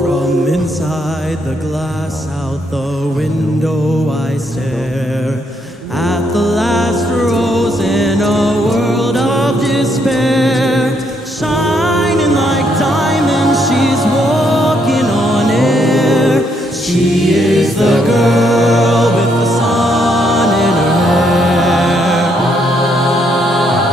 From inside the glass, out the window I stare. At the last rose in a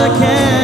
again.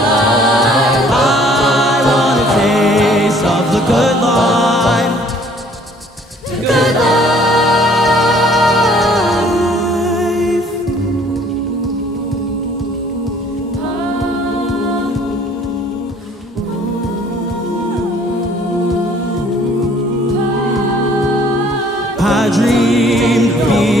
dream to be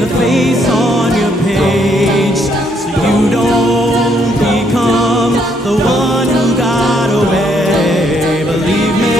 the face on your page so you don't become the one who got away. Believe me,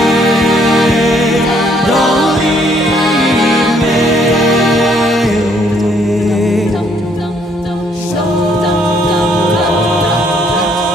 don't leave me.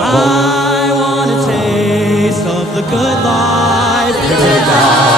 I want a taste of the good life. good life.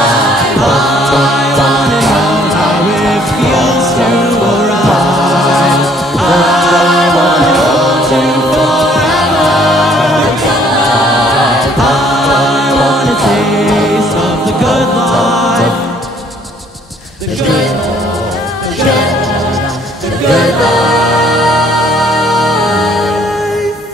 the good Lord, the good Lord, the good Lord.